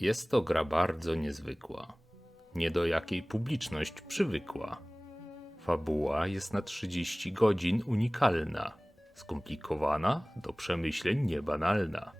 Jest to gra bardzo niezwykła, nie do jakiej publiczność przywykła. Fabuła jest na 30 godzin unikalna, skomplikowana, do przemyśleń niebanalna.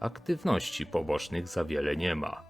Aktywności pobocznych za wiele nie ma,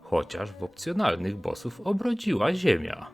chociaż w opcjonalnych bossów obrodziła ziemia.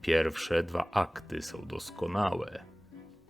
Pierwsze dwa akty są doskonałe.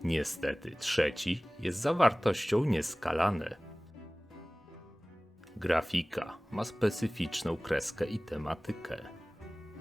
Niestety trzeci jest zawartością nieskalane. Grafika ma specyficzną kreskę i tematykę.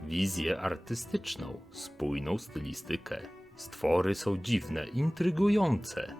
Wizję artystyczną, spójną stylistykę. Stwory są dziwne, intrygujące.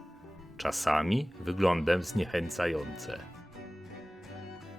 Czasami wyglądem zniechęcające.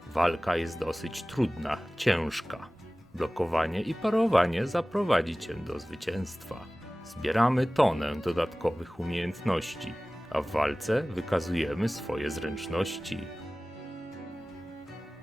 Walka jest dosyć trudna, ciężka. Blokowanie i parowanie zaprowadzi cię do zwycięstwa. Zbieramy tonę dodatkowych umiejętności, a w walce wykazujemy swoje zręczności.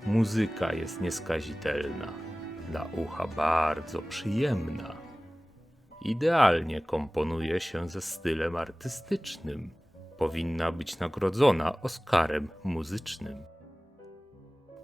Muzyka jest nieskazitelna, dla ucha bardzo przyjemna. Idealnie komponuje się ze stylem artystycznym. Powinna być nagrodzona Oscarem muzycznym.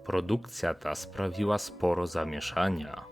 Produkcja ta sprawiła sporo zamieszania.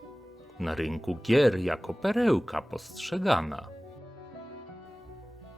Na rynku gier jako perełka postrzegana.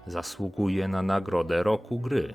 Zasługuje na nagrodę roku gry.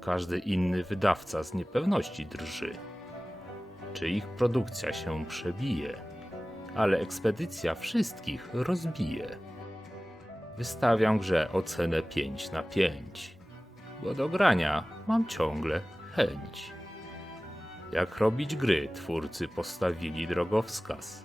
Każdy inny wydawca z niepewności drży. Czy ich produkcja się przebije? Ale ekspedycja wszystkich rozbije. Wystawiam grze ocenę 5 na 5, bo do grania mam ciągle chęć. Jak robić gry, twórcy postawili drogowskaz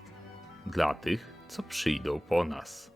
dla tych, co przyjdą po nas.